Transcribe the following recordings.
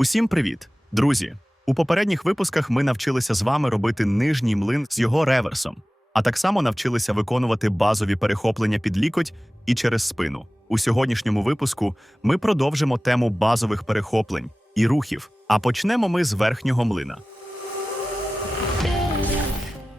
Усім привіт, друзі! У попередніх випусках ми навчилися з вами робити нижній млин з його реверсом, а так само навчилися виконувати базові перехоплення під лікоть і через спину. У сьогоднішньому випуску ми продовжимо тему базових перехоплень і рухів, а почнемо ми з верхнього млина.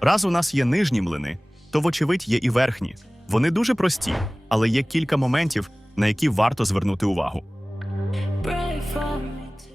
Раз у нас є нижні млини, то, вочевидь, є і верхні. Вони дуже прості, але є кілька моментів, на які варто звернути увагу.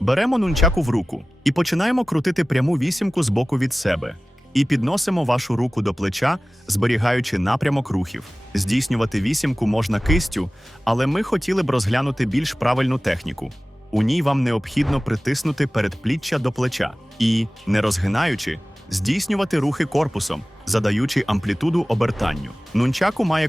Беремо нунчаку в руку і починаємо крутити пряму вісімку з боку від себе. І підносимо вашу руку до плеча, зберігаючи напрямок рухів. Здійснювати вісімку можна кистю, але ми хотіли б розглянути більш правильну техніку. У ній вам необхідно притиснути передпліччя до плеча і, не розгинаючи, здійснювати рухи корпусом, задаючи амплітуду обертанню. Нунчаку має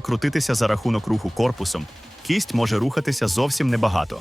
крутитися за рахунок руху корпусом. Кість може рухатися зовсім небагато.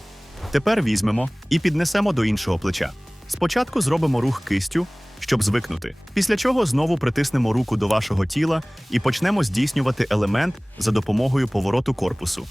Тепер візьмемо і піднесемо до іншого плеча. Спочатку зробимо рух кистю, щоб звикнути, після чого знову притиснемо руку до вашого тіла і почнемо здійснювати елемент за допомогою повороту корпусу.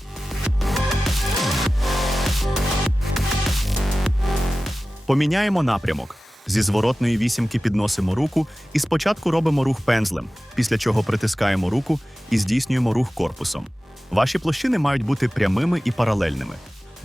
Поміняємо напрямок. Зі зворотної вісімки підносимо руку і спочатку робимо рух пензлем, після чого притискаємо руку і здійснюємо рух корпусом. Ваші площини мають бути прямими і паралельними.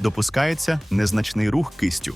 Допускається незначний рух кистю.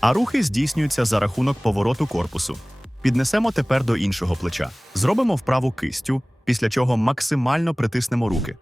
А рухи здійснюються за рахунок повороту корпусу. Піднесемо тепер до іншого плеча. Зробимо вправу кистю, після чого максимально притиснемо руки.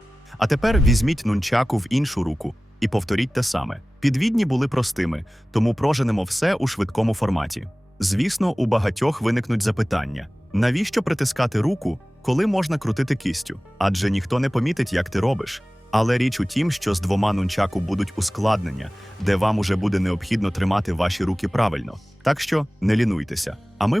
А тепер візьміть нунчаку в іншу руку і повторіть те саме. Підвідні були простими, тому проженемо все у швидкому форматі. Звісно, у багатьох виникнуть запитання: навіщо притискати руку, коли можна крутити кистю? Адже ніхто не помітить, як ти робиш. Але річ у тім, що з двома нунчаку будуть ускладнення, де вам уже буде необхідно тримати ваші руки правильно. Так що не лінуйтеся. А ми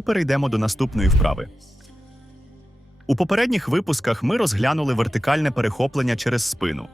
перейдемо до наступної вправи. У попередніх випусках ми розглянули вертикальне перехоплення через спину.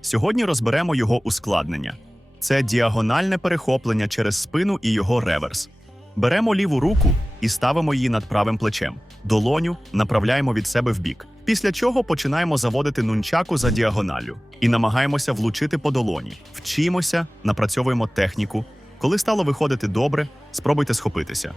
Сьогодні розберемо його ускладнення. Це діагональне перехоплення через спину і його реверс. Беремо ліву руку і ставимо її над правим плечем. Долоню направляємо від себе вбік. Після чого починаємо заводити нунчаку за діагоналю і намагаємося влучити по долоні. Вчимося, напрацьовуємо техніку. Коли стало виходити добре, спробуйте схопитися.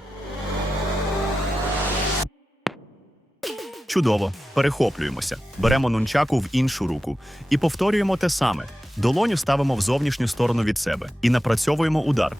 Чудово, перехоплюємося. Беремо нунчаку в іншу руку і повторюємо те саме. Долоню ставимо в зовнішню сторону від себе і напрацьовуємо удар.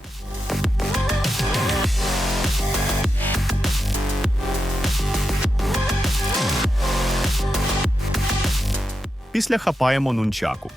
Після хапаємо нунчаку.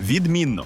Відмінно.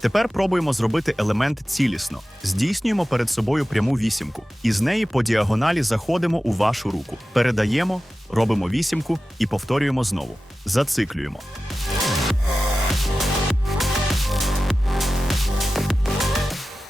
Тепер пробуємо зробити елемент цілісно. Здійснюємо перед собою пряму вісімку. І з неї по діагоналі заходимо у вашу руку. Передаємо, робимо вісімку і повторюємо знову. Зациклюємо.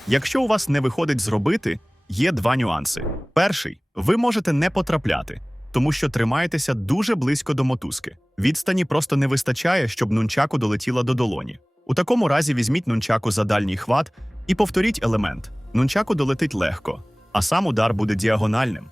Якщо у вас не виходить зробити, є два нюанси. Перший ви можете не потрапляти, тому що тримаєтеся дуже близько до мотузки. Відстані просто не вистачає, щоб нунчаку долетіла до долоні. У такому разі візьміть нунчаку за дальній хват і повторіть елемент. Нунчаку долетить легко, а сам удар буде діагональним.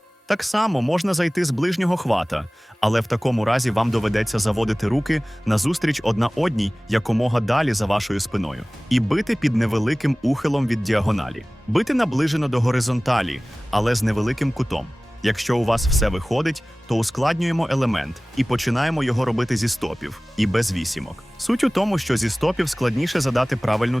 Так само можна зайти з ближнього хвата, але в такому разі вам доведеться заводити руки назустріч одна одній якомога далі за вашою спиною, і бити під невеликим ухилом від діагоналі, бити наближено до горизонталі, але з невеликим кутом. Якщо у вас все виходить, то ускладнюємо елемент і починаємо його робити зі стопів і без вісімок. Суть у тому, що зі стопів складніше задати правильну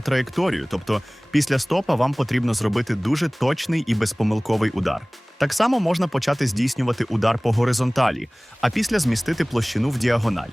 траєкторію, тобто після стопа вам потрібно зробити дуже точний і безпомилковий удар. Так само можна почати здійснювати удар по горизонталі, а після змістити площину в діагональ.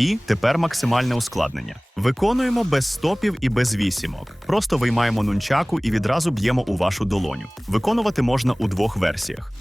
І тепер максимальне ускладнення. Виконуємо без стопів і без вісімок. Просто виймаємо нунчаку і відразу б'ємо у вашу долоню. Виконувати можна у двох версіях.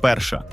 Перша.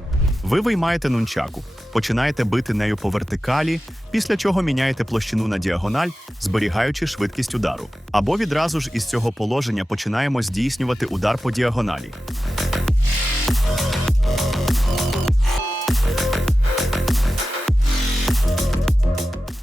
Ви виймаєте нунчаку, починаєте бити нею по вертикалі, після чого міняєте площину на діагональ, зберігаючи швидкість удару. Або відразу ж із цього положення починаємо здійснювати удар по діагоналі.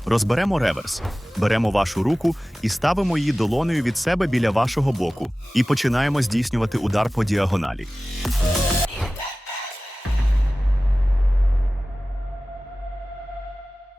Розберемо реверс. Беремо вашу руку і ставимо її долонею від себе біля вашого боку. І починаємо здійснювати удар по діагоналі.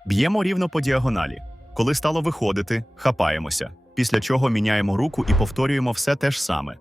Б'ємо рівно по діагоналі. Коли стало виходити, хапаємося. Після чого міняємо руку і повторюємо все те ж саме.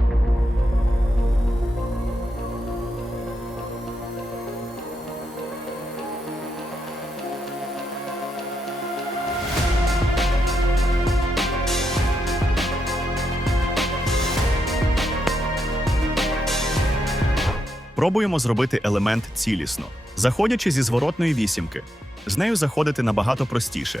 Пробуємо зробити елемент цілісно, заходячи зі зворотної вісімки. З нею заходити набагато простіше.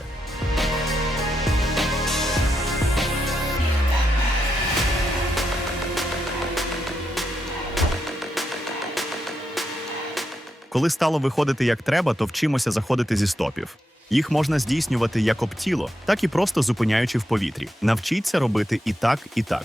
Коли стало виходити як треба, то вчимося заходити зі стопів. Їх можна здійснювати як об тіло, так і просто зупиняючи в повітрі. Навчіться робити і так, і так.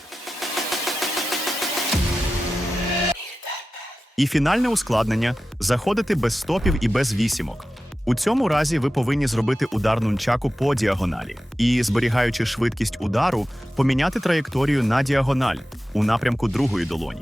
І фінальне ускладнення заходити без стопів і без вісімок. У цьому разі ви повинні зробити удар нунчаку по діагоналі і, зберігаючи швидкість удару, поміняти траєкторію на діагональ у напрямку другої долоні.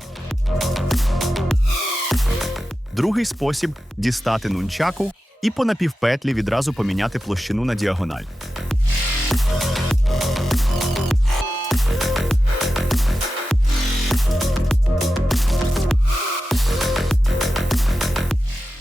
Другий спосіб дістати нунчаку і по напівпетлі відразу поміняти площину на діагональ.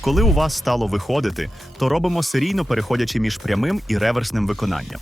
Коли у вас стало виходити, то робимо серійно переходячи між прямим і реверсним виконанням.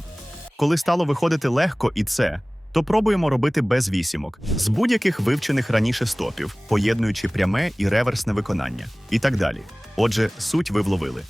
Коли стало виходити легко і це, то пробуємо робити без вісімок з будь-яких вивчених раніше стопів, поєднуючи пряме і реверсне виконання, і так далі. Отже, суть ви вловили.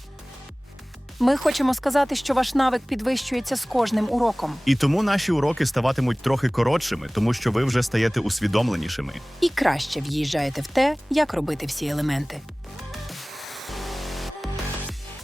Ми хочемо сказати, що ваш навик підвищується з кожним уроком. І тому наші уроки ставатимуть трохи коротшими, тому що ви вже стаєте усвідомленішими. І краще в'їжджаєте в те, як робити всі елементи.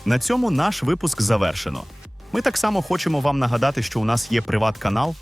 На цьому наш випуск завершено. Ми так само хочемо вам нагадати, що у нас є приват-канал,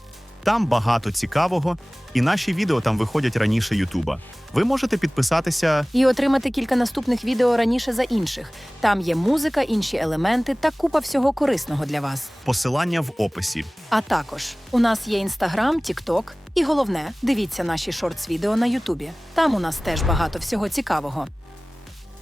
там багато цікавого, і наші відео там виходять раніше Ютуба. Ви можете підписатися. І отримати кілька наступних відео раніше за інших. Там є музика, інші елементи та купа всього корисного для вас. Посилання в описі. А також у нас є інстаграм, тікток, і головне, дивіться наші шортс-відео на Ютубі. Там у нас теж багато всього цікавого.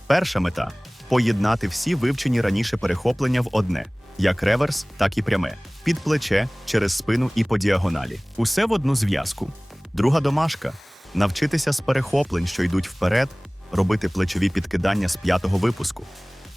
Перша мета поєднати всі вивчені раніше перехоплення в одне, як реверс, так і пряме, під плече, через спину і по діагоналі. Усе в одну зв'язку. Друга домашка навчитися з перехоплень, що йдуть вперед, робити плечові підкидання з п'ятого випуску.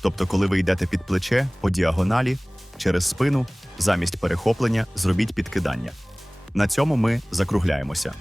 Тобто, коли ви йдете під плече по діагоналі, через спину, замість перехоплення зробіть підкидання. На цьому ми закругляємося.